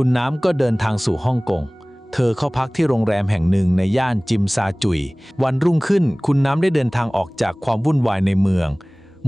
คุณน้ำก็เดินทางสู่ฮ่องกง เธอเข้าพักที่โรงแรมแห่งหนึ่งในย่านจิมซาจุย วันรุ่งขึ้นคุณน้ำได้เดินทางออกจากความวุ่นวายในเมือง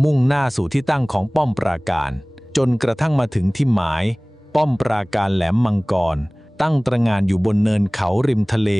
มุ่งหน้าสู่ที่ตั้งของป้อมปราการ จนกระทั่งมาถึงที่หมาย ป้อมปราการแหลมมังกร ตั้งตระหงานอยู่บนเนินเขาริมทะเล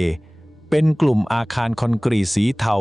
เป็นกลุ่มอาคารคอนกรีตสีเทา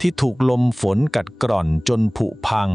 ที่ถูกลมฝนกัดกร่อนจนผุพัง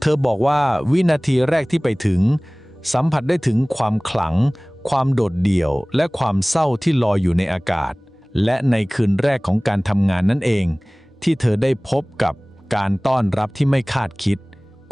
เธอบอกว่าวินาทีแรกที่ไปถึง สัมผัสได้ถึงความขลัง ความโดดเดี่ยวและความเศร้าที่ลอยอยู่ในอากาศ และในคืนแรกของการทำงานนั่นเอง ที่เธอได้พบกับการต้อนรับที่ไม่คาดคิด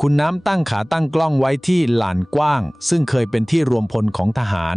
คุณน้ำตั้งขาตั้งกล้องไว้ที่ลานกว้าง ซึ่งเคยเป็นที่รวมพลของทหาร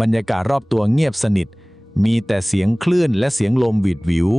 บรรยากาศรอบตัวเงียบสนิท มีแต่เสียงคลื่นและเสียงลมหวิดหวิว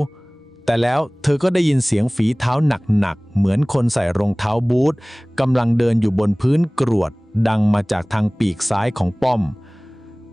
แต่แล้วเธอก็ได้ยินเสียงฝีเท้าหนักๆ เหมือนคนใส่รองเท้าบูทกำลังเดินอยู่บนพื้นกรวด ดังมาจากทางปีกซ้ายของป้อม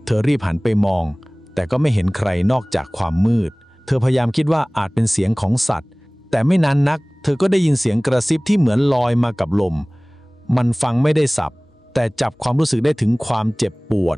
เธอรีบหันไปมอง แต่ก็ไม่เห็นใครนอกจากความมืด เธอพยายามคิดว่าอาจเป็นเสียงของสัตว์ แต่ไม่นานนัก เธอก็ได้ยินเสียงกระซิบที่เหมือนลอยมากับลม มันฟังไม่ได้สับ แต่จับความรู้สึกได้ถึงความเจ็บปวด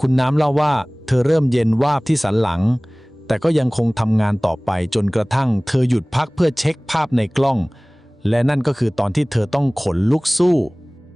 คุณน้ำเล่าว่า เธอเริ่มเย็นวาบที่สันหลัง แต่ก็ยังคงทำงานต่อไปจนกระทั่ง เธอหยุดพักเพื่อเช็คภาพในกล้อง และนั่นก็คือตอนที่เธอต้องขนลุกสู้